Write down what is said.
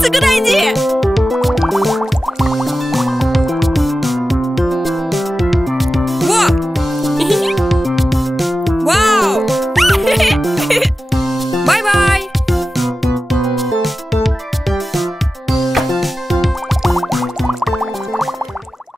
It's a good idea!